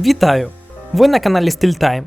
Вітаю! Ви на каналі StillTime.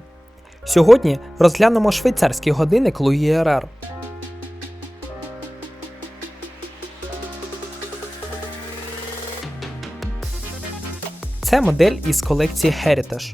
Сьогодні розглянемо швейцарський годинник Louis RR. Це модель із колекції Heritage.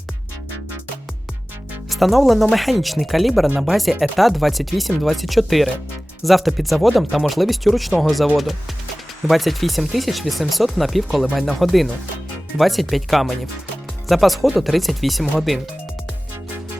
Встановлено механічний калібр на базі ETA 2824 з автопідзаводом та можливістю ручного заводу. 28 800 напівколивань на годину, 25 каменів. Запас ходу 38 годин.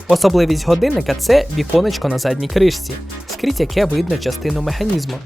Особливість годинника це віконечко на задній кришці, скрізь яке видно частину механізму.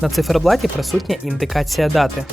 На циферблаті присутня індикація дати.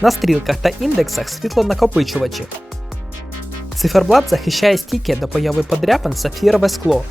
На стрілках та індексах світлонакопичувачі. Циферблат захищає стійке до появи подряпин сапфірове скло.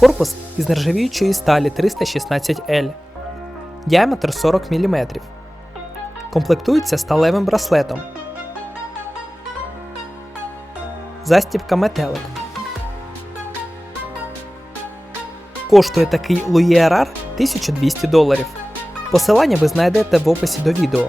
Корпус із нержавіючої сталі 316L. Діаметр 40 мм. Комплектується сталевим браслетом. Застібка метелик. Коштує такий Луєрар 1200 доларів. Посилання ви знайдете в описі до відео.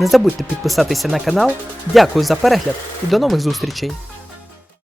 Не забудьте підписатися на канал. Дякую за перегляд і до нових зустрічей!